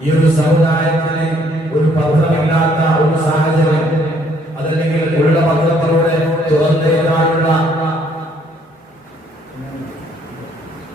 ഈ ഒരു സമുദായത്തിന് ഒരു പത്രമില്ലാത്ത ഒരു സാഹചര്യം അതല്ലെങ്കിൽ ഉള്ള പത്രത്തിലൂടെ തുറന്നെഴുതാനുള്ള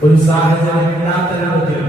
ഒരു സാഹചര്യം ഇല്ലാത്ത രൂപത്തിൽ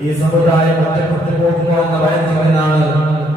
ഈ സമുദായം ഒറ്റപ്പെട്ടു പോകുമോ എന്ന ഭയത്തിൽ നിന്നാണ്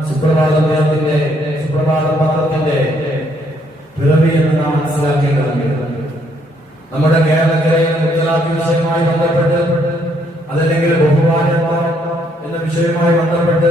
സുപ്രഭാത ദിനത്തിന്റെ പത്രത്തിന്റെ പിറവി എന്ന് നാം മനസ്സിലാക്കേണ്ടതുണ്ട്. നമ്മുടെ കേരളത്തിലെ മുത്തലാഖ് വിഷയവുമായി ബന്ധപ്പെട്ട് അതല്ലെങ്കിൽ വിഷയവുമായി ബന്ധപ്പെട്ട്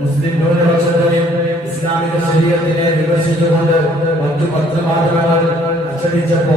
മുസ്ലിം ന്യൂനപക്ഷത്തെയും ഇസ്ലാമിക ശരീരത്തിനെ വിമർശിച്ചുകൊണ്ട് മറ്റു പത്രമാധ്യമങ്ങൾ അച്ചടിച്ചപ്പോ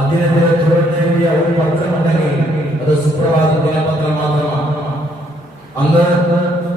അതിനെതിരെ തുറന്നെഴുതിയ ഒരു പത്രമുണ്ടെങ്കിൽ അത് സുപ്രഭാത ദിനപത്രം മാത്രമാണ്. അന്ന്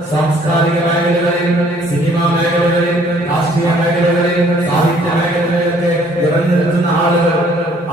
സാംസ്കാരിക മേഖലകളിൽ സിനിമാ മേഖലകളിൽ രാഷ്ട്രീയ മേഖലകളിൽ സാഹിത്യ മേഖലകളിലൊക്കെ നിറഞ്ഞു നിൽക്കുന്ന ആളുകൾ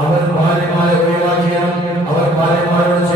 അവർ ഭാര്യമാരെ ഒഴിവാക്കിയതും അവർ ഭാര്യമാരോട്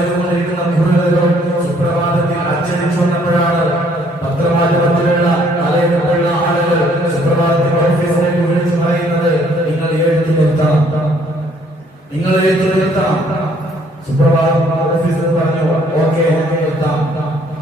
പത്രമാധ്യമത്തിലുള്ള തലയെടുപ്പുള്ള ആളുകൾ സുപ്രഭാതത്തിൽ ഓഫീസിലേക്ക് വിളിച്ചു പറയുന്നത് നിങ്ങൾ എഴുതി നിർത്തണം. നിങ്ങൾ എഴുതി നിർത്തണം. സുപ്രഭാതം ഓഫീസിൽ പറഞ്ഞു ഓക്കെ നിർത്താം.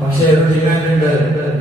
പക്ഷേ ഒരു ഡിമാൻഡ് ഉണ്ട്.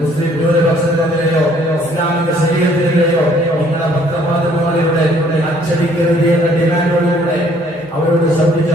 മുസ്ലിം ഭൂരിപക്ഷത്തിനെതിരെയോ ഇസ്ലാമിക ശരീരത്തിനെതിരെയോ നിങ്ങളുടെ പത്രമാധ്യമങ്ങളിലൂടെ അച്ചടിക്കരുത് എന്ന ഡിമാൻഡോടുകൂടെ അവരോട് ശബ്ദിച്ചപ്പോ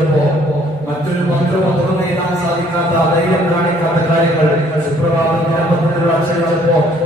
സാധിക്കാത്ത ധൈര്യം കാണിക്കാത്ത കാര്യങ്ങൾ. സുപ്രഭാതം ദിനപത്രത്തിൽ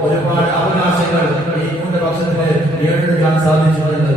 ഒരുപാട് അവകാശങ്ങൾ ഈ ന്യൂനപക്ഷത്തിന് നേടിയെടുക്കാൻ സാധിച്ചിട്ടുണ്ട്.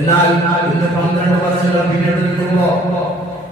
എന്നാൽ ഇന്ന് പന്ത്രണ്ട് വർഷങ്ങൾ പിന്നീട് നിൽക്കുമ്പോ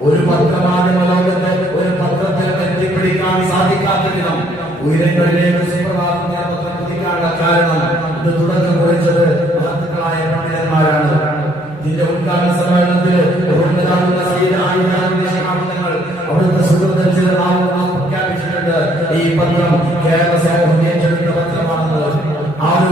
ഒരു പത്രമാധ്യമ ലോകത്ത് ഒരു പത്രത്തിൽ എത്തിപ്പിടിക്കാൻ സാധിക്കാത്ത വിധം ഉയരങ്ങളിലേക്ക്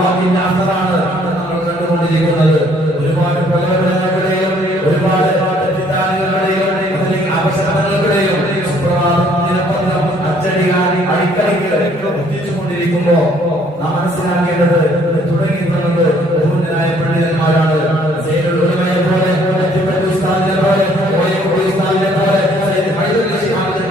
വാക്കിന്റെ അർത്ഥമാണ് നമ്മൾ കണ്ടുകൊണ്ടിരിക്കുന്നത് ഒരുപാട് പ്രലോഭനങ്ങളുടെയും ഒരുപാട് തെറ്റിദ്ധാരണകളുടെയും അല്ലെങ്കിൽ അവസരങ്ങളുടെയും സുപ്രഭാതം ദിനപത്രം അച്ചടിക്കാൻ അടിക്കടിക്ക് എത്തിച്ചുകൊണ്ടിരിക്കുമ്പോ നാം മനസ്സിലാക്കേണ്ടത് തുടങ്ങി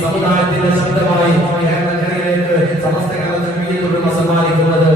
സമുദായത്തിന്റെ ശബ്ദമായി കേരളത്തിലേക്ക് സമസ്ത കേരള ജമീയത്തുള്ള സമ്മാനിക്കുന്നത്.